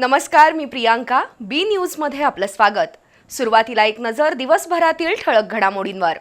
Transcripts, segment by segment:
नमस्कार मी प्रियांका. बी न्यूजमध्ये आपलं स्वागत. सुरुवातीला एक नजर दिवसभरातील ठळक घडामोडींवर.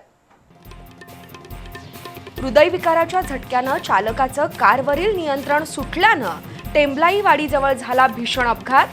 हृदयविकाराच्या झटक्यानं चालकाचं कारवरील नियंत्रण सुटल्यानं टेंबलाई वाडीजवळ झाला भीषण अपघात.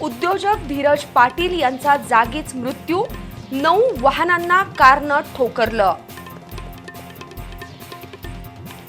उद्योजक धीरज पाटील यांचा जागीच मृत्यू. नऊ वाहनांना कारनं ठोकरलं.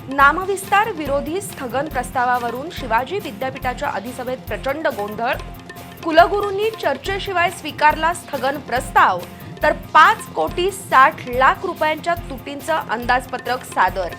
नामविस्तार विरोधी स्थगन प्रस्तावावरून शिवाजी विद्यापीठाच्या अधिसभेत प्रचंड गोंधळ. कुलगुरूंनी चर्चेशिवाय स्वीकारला स्थगन प्रस्ताव. तर पाच कोटी साठ लाख रुपयांच्या तुटींचं अंदाजपत्रक सादर.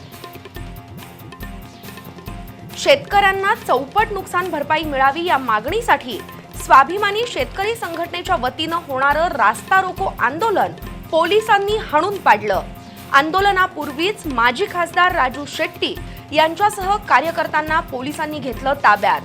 शेतकऱ्यांना चौपट नुकसान भरपाई मिळावी या मागणीसाठी स्वाभिमानी शेतकरी संघटनेच्या वतीनं होणारं रास्ता रोको आंदोलन पोलिसांनी हाणून पाडलं. आंदोलनापूर्वीच माजी खासदार राजू शेट्टी यांच्यासह कार्यकर्त्यांना पोलिसांनी घेतलं ताब्यात.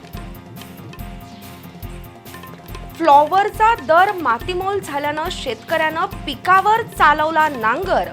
फ्लॉवरचा दर मातीमोल झाल्यानं शेतकऱ्यानं पिकावर चालवला नांगर.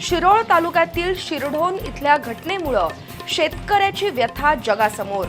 शिरोळ तालुक्यातील शिरढोण इथल्या घटनेमुळं शेतकऱ्याची व्यथा जगासमोर.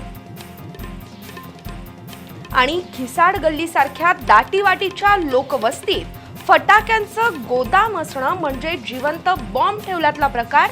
आणि खिसाड गल्लीसारख्या दाटीवाटीच्या लोकवस्तीत फटाक्यांचं गोदाम असणं म्हणजे जिवंत बॉम्ब ठेवल्यातला प्रकार.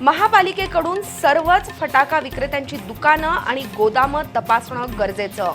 महापालिकेकडून सर्वच फटाका विक्रेत्यांची दुकानं आणि गोदामं तपासणं गरजेचं.